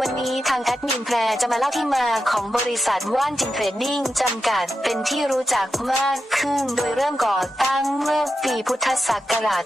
วันนี้ทางแอดมินแพรจะมาเล่าที่มาของบริษัทว่านจินเทรดดิ้งจำกัด เป็นที่รู้จักมากขึ้นโดยเริ่มก่อตั้งเมื่อปีพุทธศักราช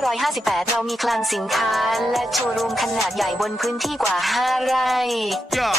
2558 เรามีคลังสินค้าและโชว์รูมขนาดใหญ่บนพื้นที่กว่า 5 ไร่ Yeah.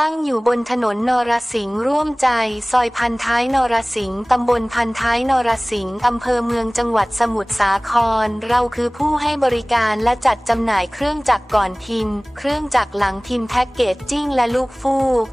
ตั้งอยู่บนถนนนรสิงห์ร่วมใจ ซอยพันท้ายนรสิงห์ตำบลพันท้ายนรสิงห์อำเภอเมืองจังหวัดสมุทรสาคร เราคือผู้ให้บริการและจัดจำหน่ายเครื่องจักรก่อนพิมพ์ เครื่องจักรหลังพิมพ์แพ็กเกจจิ้งและลูกฟูก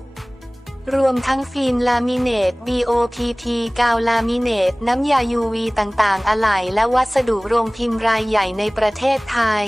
รวมทั้งฟิล์มลามิเนต BOPP กาวลามิเนต น้ำยา UV ต่างๆ อะไหล่และวัสดุโรงพิมพ์รายใหญ่ในประเทศไทย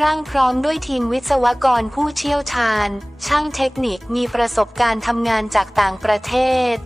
พรั่งพร้อมด้วยทีมวิศวกรผู้เชี่ยวชาญ ช่างเทคนิคมีประสบการณ์ทำงานจากต่างประเทศ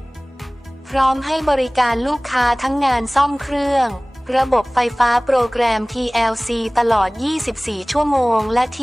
พร้อมให้บริการลูกค้าทั้งงานซ่อมเครื่อง ระบบไฟฟ้าโปรแกรม PLC ตลอด 24 ชั่วโมงและที